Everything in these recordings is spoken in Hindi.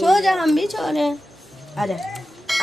छो जा हम भी छो रहे आजा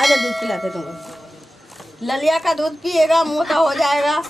आजा दूध पिलाते तुमको। ललिया का दूध पिएगा मोटा हो जाएगा।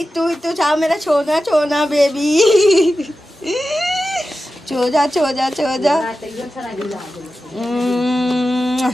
इतू इतू चाह मेरा छोना छोना बेबी छो जा छो जा छो जा हम्म,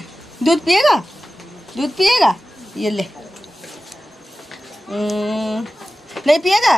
दूध पिएगा? दूध पिएगा? ये ले। हम्म, नहीं पिएगा?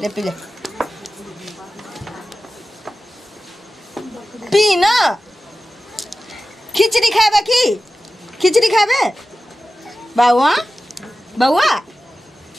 ले पी ले पी ना खिचड़ी खाबे की? खिचड़ी खाबे बउआ? बउआ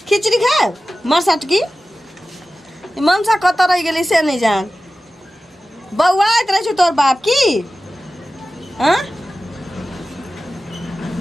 खिचड़ी खाए? मरसट की? मनसा कत रह गेली से नहीं जान। बउआ रहे तोर बाप की? हाँ?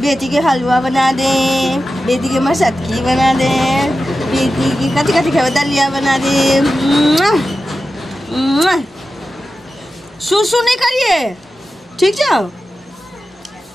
बेटी के हलवा बना दे बेटी के मरसटकी बना दे बेटी की कथी कथी खाबे दलिया बना दे। मुआ, मुआ। सु सु नहीं करिए। ठीक जाओ।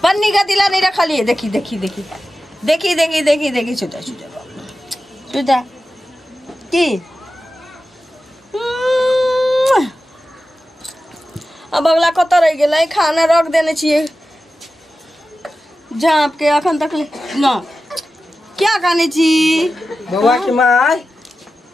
पन्नी का दिला नहीं रखा लिए। देखी देखी देखी। देखी देखी देखी देखी। छुटा छुटा छुटा की? अब अगला कत रह गेलै? खाना रख देने छिए झाँप के अखन तक ले न। क्या खाने छी? बउआ के माँ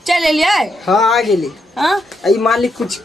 चल एलियै? हाँ आ गेली। हाँ? मालिक कुछ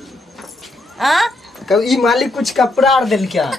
हाँ? ई मालिक कुछ कपड़ा आर दिल क्या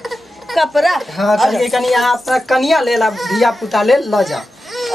कपड़ा? हाँ कहलिए कनी यहाँ अपना कनिया ले ला धिया पुता ले ल जा।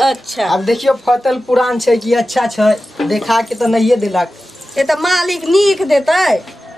अच्छा। अब देखियो फतल पुरान छै कि अच्छा छै देखा के तो नहिए देलक। ये तो मालिक नीक देते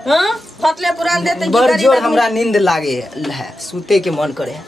हाँ? फतले पुरान देते बड़ ज़ोर हमरा नींद लागे है सुते के मन करे है।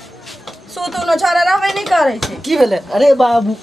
सुतू न छोड़ा रहबे नहीं करे छै। की भेले? अरे बाबू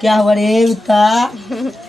क्या हुआ रे बिता?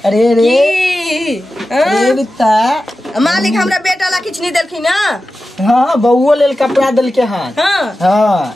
अरे रे। की? अरे हाँ? बिता। मालिक हमरा बेटा ला किछ नहीं देलखिन ना हाँ बउओ लेल कपड़ा दिल के हाथ हाँ हाँ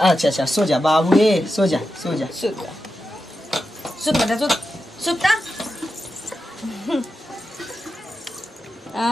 अच्छा अच्छा सो जा बाबू रे सो जा सो जा सुत सुत बेटा सुत सुता आ,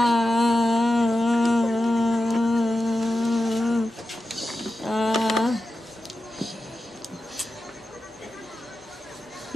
आ,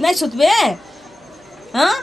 नहीं सुतबे हाँ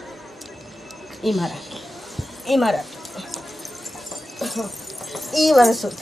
इमारा इमारा इमारा सुत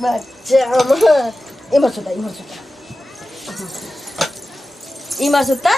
बच्चा इमर सुता इमर सुता इमर सुता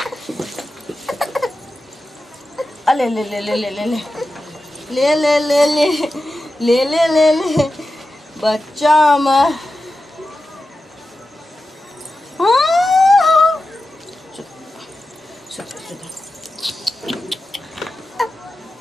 अले ले ले ले ले ले ले ले ले ले ले ले ले ले ले बच्चा अमर हाँ। सुता, सुता, सुता।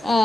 आ,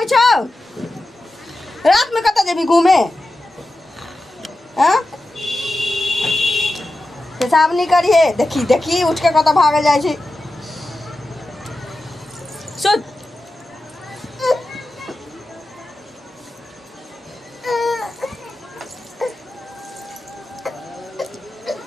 होइ छौ? रात में कतऽ जेबी घूमे? हाँ? पेशाब नहीं करिए देखी देखी उठ के कतऽ भागल जाइ छै। सुत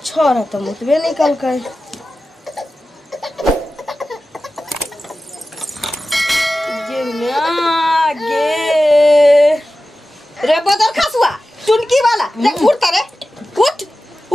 छोरा तो मुतबे निकल कर। ಅಲ್ಲ ಕೂರ್ತಾರೆ ಕೂತ್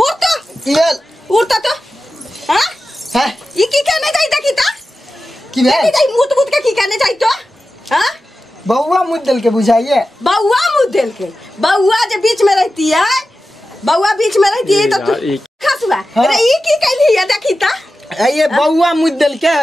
ಊರ್ತು? ಇಯಲ್ ಊರ್ತಾತು? ಹಾ? ಹಾ? ಈ ಕಿಕಾನೆ ಜಾಯ್ತ ಕಿತ ಕಿವೆ ಜಾಯ್ ಮೂತ್ ಮೂತ್ ಕೆ ಕಿಕಾನೆ ಜಾಯ್ತು ಹಾ? बउआ मुँह दिल के बुझाइए बउआ मुँह दिल के बउआ जो बीच में रहती है बउआ बीच में रहती है तो तू खसुआ अरे ये की कहली है देखी ता ये बउआ मुँह दिल के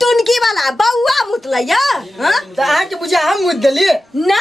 तुनकी वाला बउआ मुतला या हाँ तो आके बुझा हम मुँह दिलिए ना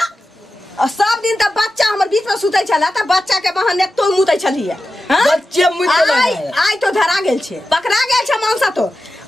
सब दिन तब बच्चा हमर बीच में सुतै छला त बच्चा के बहाने तो मुतै छलिए हाँ? बच्चे मुत आइ आइ तो धरा गेल छे। पकड़ा गेल छे मांसा तो।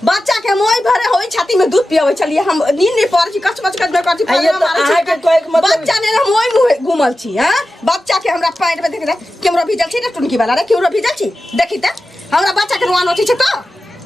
बच्चा के मोय भरे होई छाती में दूध पियावे छलिए हम नींद नहीं पड़ छी कच कच कच में ये तो अहाँके कहै के मतलब- बच्चा ने हम मोय मुहे घुमल छी हाँ? बच्चा के हमरा पैंट में देख रे केमरो भिजल छी रे टुनकी वाला रे केमरो भिजल छी? देखी त हमरा बच्चा के रुआन होती छे तो।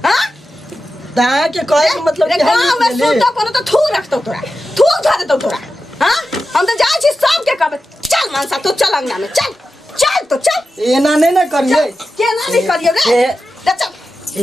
हाँ? तो के मतलब रे कि हम में मुद कोनो तो थूक रखतो तोरा। थूक धर देतो तोरा। हाँ? हम तो जाए छी सबके कहबे चल मानसा तू चल अंगना में चल। चल तो चल। एना नहीं ना चल केना नहीं करियो रे? चल।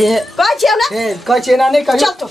ए कहै ना? ए कहै छै एना नहीं चल करिए तो।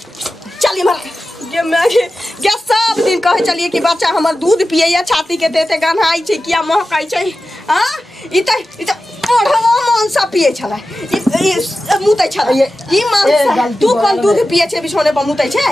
चल इमहर। गे मागे गे सब दिन कहै चलिए कि बच्चा हमर दूध पियैया छाती के देते गन्हाई छै किया महकै छै हाँ? ई त ई त ओढ़वा मांसा पिए छलै। ई मुतै छलै। ई मांसा गलती तू कोन दूध पिए छै बिछौने पर मुतै छै?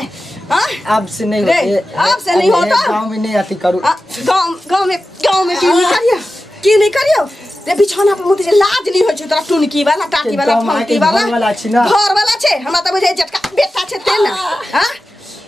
आपसे नहीं होते। आपसे नहीं होता? गाँव में नहीं आती करू। गाँव गाँव में गाँव में क्यों नहीं करियो? क्यों नहीं करियो? रे बिछौना पर मुझे लाज नहीं होइ छै तोरा टुनकी वाला टाटी वाला फंकी वाला। घर वाला छी घर वाला छै? हमरा त बुझे जटका बेटा छै ते ना। हाँ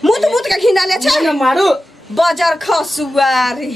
मुत मुत के घिना ले छै। ना मारू। बजर खसुआरी।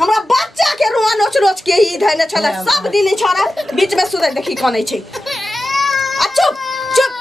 हमरा बच्चा के रुआ नोच नोच के ही धैले छले। सब दिन छोरा बीच में सुतै देखी कनै छै आ चुप चुप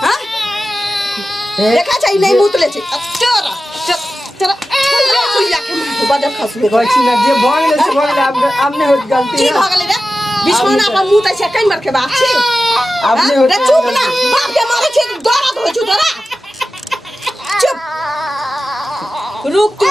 हाँ हे, देखा छै नहीं मुतले छै चोरा चोरा चोरा कुलिया कुलिया के मारू बजर खसुए कहै छी ना जे भऽ गेलै से भऽ गेलै आब नहीं होत गलती की है। भ गेलै रे बिछौना पर मुतै छै कई मर के बाप छी आब हाँ? नहीं होत चुप ना बाप के मारे छै दर्द होइ छै तोरा चुप रुक तू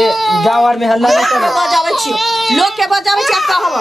ये गाँव आर में हल्ला नहीं करो बजाबै छी लोग के बजाबै छी का हम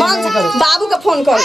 मान करो। बाबू के फ़ोन कर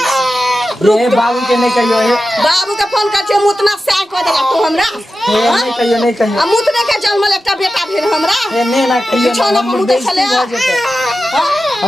रे बाबू के नहीं कहियो हे बाबू के फ़ोन कर छै मुतना सै कह देला तू हमरा हे? नहीं कहियो नहीं आ मुतने के जन्मल एकटा बेटा भेल हमरा हे नहीं ना कहियो बिछौना ना मुतै छलै सुनै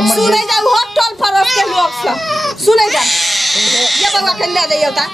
बेइज्जती- जा होटल पर के लोग सब सुनै जा ये बउआ के ले जाइयो ता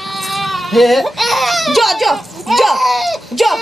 हे जो जो जो जो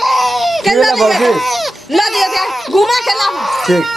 के ले ले ला जाइयो बाबू। ले जाइयो के घुमा के ला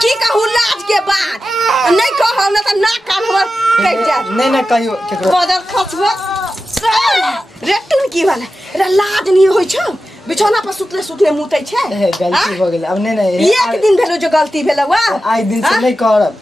की कहू लाज के बात? नहीं कहू ना त नाक कान हमर कट जात नहीं ना कहियो केकरो। बदर खसुआ रे टुनकी वाला रे लाज नहीं होइ छ। बिछौना पर सुतले सुतले मुतै छै। गलती हाँ? गेलै। अब नहीं नहीं एक दिन भेलो जो गलती भेलो वा आइ दिन से? नहीं करब।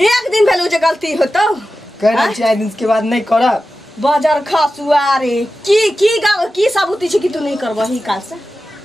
एक दिन भेलो जो गलती होतो। हाँ? रहल छी आइ दिन के बाद नहीं करब। बजर खसुआ रे की की गाव की साबुती छै कि तू नहीं करबही काल से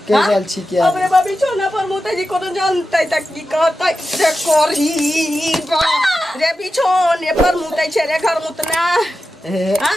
कह? रहल छी कि अब बाबी छोना पर मुतै जी कोनो जानतै त की कहतै रे करही रे बिछोने पर मुतै छै रे घर मुतना हे हाँ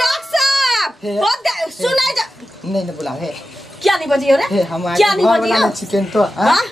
लोग सब हे। सुनाई जा नहीं नहीं बुलाओ हे क्या नहीं बजियो रे क्या नहीं बजियो चिकन तो हाँ?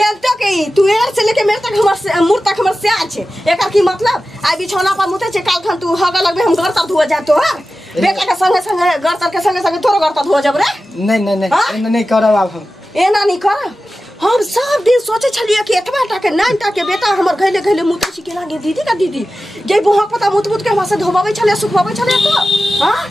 के ई, तू एर से लेके मेरे तक हमर मुर तक हमर से आ छे। एकर की मतलब? आई बिछौना पर मुते छे काल खन तू हग लगबे हम घर तर धुआ जातो हा? बेटा के संगे संगे घर तर के संगे संगे तोरो घर तर धुआ जब रे। नहीं नहीं नहीं हाँ? एना नहीं करब आब हम। एना नहीं कर? हम सब दिन सोचे छलिए कि एतबा टा के नाइन टा के बेटा हमर घैले घैले मुते छी के लागे दीदी का दीदी। जे बुहा पता मुत मुत के हमरा से धोबाबै छले सुखबाबै छले तो हाँ?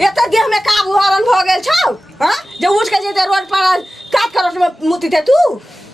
एत देह में काबू हरण भ गेल छौ हाँ? जे उठ के जेते रोड पर काट करट में मुतीते तू। की कहै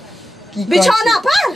बिछौना पर।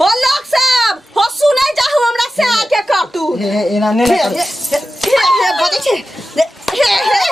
हो लोग सब हो सुनै जाहु हमरा से आके कर तू। हे हे एना नहीं हे हे करब हे हे हे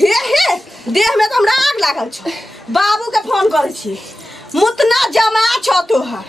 हे हे देह में त हमरा आग लागल छै। बाबू के फ़ोन करै छी। मुतना जमा छ तोहर।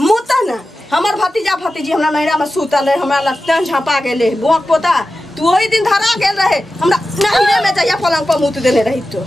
मुतन हमर भतीजा भतीजी हमरा नैरा में सुतल है हमरा लग तें झापा गेले बोक पोता तू ओही दिन धरा गेल रहे। हमरा नहिरे में जइया पलंग पर मुत देने रही तो।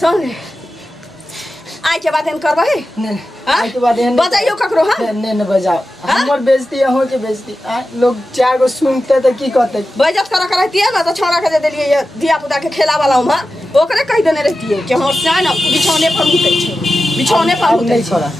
सुन आइ के बाद एहन करबही नहीं हाँ? आइ के बाद एहन बजाइयो ककरो, हाँ? नहीं नहीं बजाओ। हाँ? हमर बेइज्जती अहों के बेइज्जती लोग चार गो सुनते तो की कहते? बेइज्जत करा करतिए ना तो छौड़ा के दे देलिए ये दिया पुता के खेला वाला उम्हर ओकरे कह देने रहतिए कि हमर से ना बिछौने पर मुतै छै। बिछौने पर छै। छोड़ा।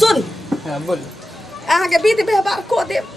सुन। हाँ बोल। अहाँ के विध व्यवहार को देब।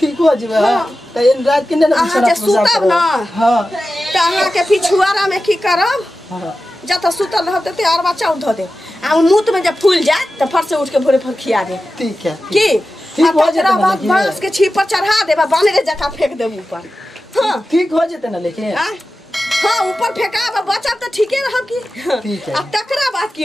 ठीक हो जेबे हाँ। तो इन रात के ना अहाँ पेशाब सुतब करब। ना। हाँ। तऽ अहाँके पिछुआरा में की करब? हाँ। जतऽ सुतल रहब तते अरबा चाउर धऽ देब। आ उ मूत में जब फूल जायत तऽ फट से उठ के भोरे भोर खिया देब ठीक है की? ठीक भऽ जेतै बाद लेकिन। बाँस के छीप पर चढ़ा देब आ बानरे जकाँ फेंक देब ऊपर। हाँ। ठीक हो जेते ना लेकिन? हाँ ऊपर फेंकाब आ बचब तऽ ठीके रहब की। ठीक है। आ तकरा बाद की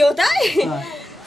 होतै हाँ।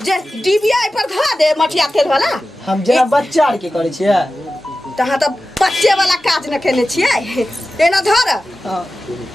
जे डिबिया पर धऽ दे मटिया तेल वाला। हम जेना बच्चा आर के करे छियै। तऽ अहाँ तऽ बच्चे वाला काज न केने छियै। एना धर। हाँ।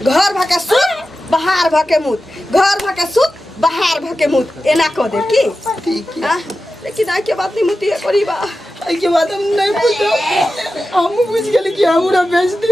घर भके सुत बाहर भके मुत। घर भके सुत बाहर भके मुत एना कह दे की? ठीक है। लेकिन आई के बात नहीं मुतिए करी बा। के बाद हम नहीं पूछो हम बुझ गेल कि हमरा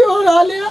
हो रहल है।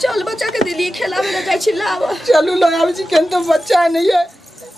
चल बच्चा के दिली खेला में जाइ छी लाव। चलू लगाबै छी केन तो बच्चा नहीं है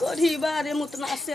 करी बारे मुतना से।